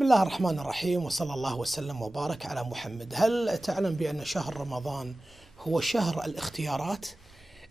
الله الرحمن الرحيم وصلى الله وسلم وبارك على محمد. هل تعلم بأن شهر رمضان هو شهر الاختيارات؟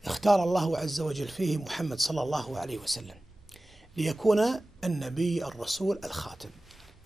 اختار الله عز وجل فيه محمد صلى الله عليه وسلم ليكون النبي الرسول الخاتم.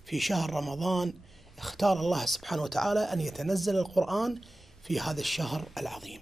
في شهر رمضان اختار الله سبحانه وتعالى أن يتنزل القرآن في هذا الشهر العظيم.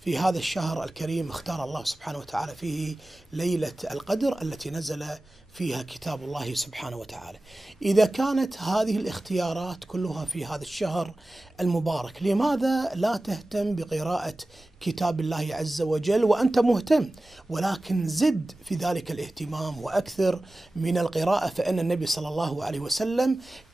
في هذا الشهر الكريم اختار الله سبحانه وتعالى فيه ليلة القدر التي نزل فيها كتاب الله سبحانه وتعالى. إذا كانت هذه الاختيارات كلها في هذا الشهر المبارك، لماذا لا تهتم بقراءة كتاب الله عز وجل وأنت مهتم، ولكن زد في ذلك الاهتمام وأكثر من القراءة فإن النبي صلى الله عليه وسلم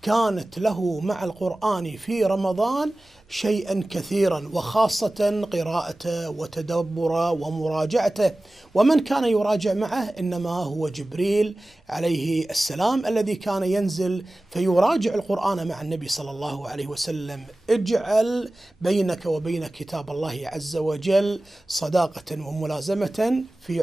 كانت له مع القرآن في رمضان شيئا كثيرا وخاصة قراءته وتدبره ومراجعته. ومن كان يراجع معه إنما هو جبريل عليه السلام الذي كان ينزل فيراجع القرآن مع النبي صلى الله عليه وسلم. اجعل بينك وبين كتاب الله عز وجل صداقة وملازمة في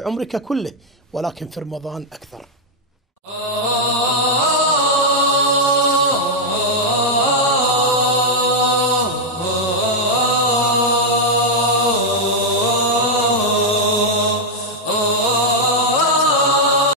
عمرك كله ولكن في رمضان أكثر.